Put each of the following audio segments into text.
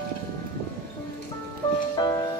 Thank you.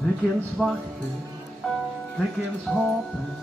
De kind wachten, de kind hopen,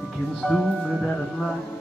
de kind doen dat het lijkt.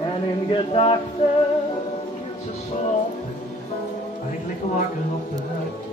En in gedachten kind ze slapen, eigenlijk wakker op de huid.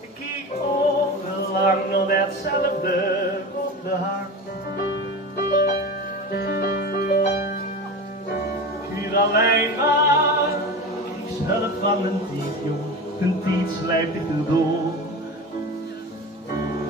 Ik kijk lang nog datzelfde op de hart. Hier alleen maar, kies hulp van een diep een tijd slijpt ik erdoor.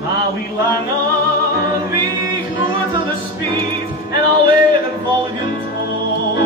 Maar wie langer, wie groter de speed en alweer een volgend oor.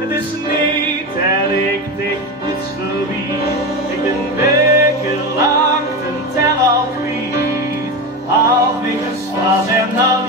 Het is niet dat ik dit iets verbied, ik ben weken lang ten tel al kwijt. Halfwegers was en dan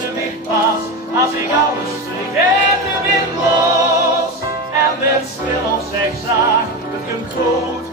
ze mich pas, als ik alles vergeten ben los. En ben stil wie op en en ik. En ik zo mij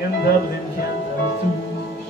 in Dublin, Gent en Tours.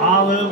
Alle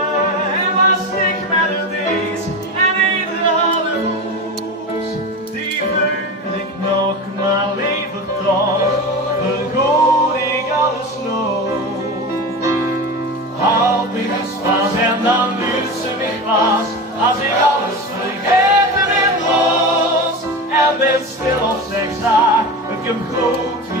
zaak, ik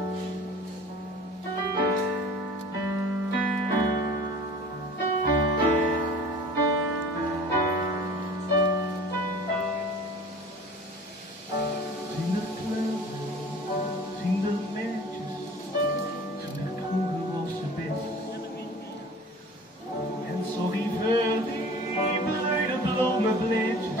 bruine bloemen bleetjes,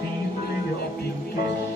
die bloeien op die kist.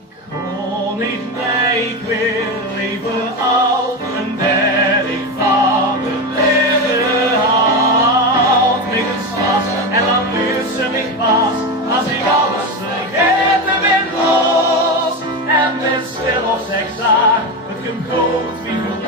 Ik ga niet mee, ik wil leven al een der ik van het leven houd. Niks vast en dan duurt ze mich pas, als ik alles vergeten ben los. En ben stil of zeg zaak, het komt goed wie vandaag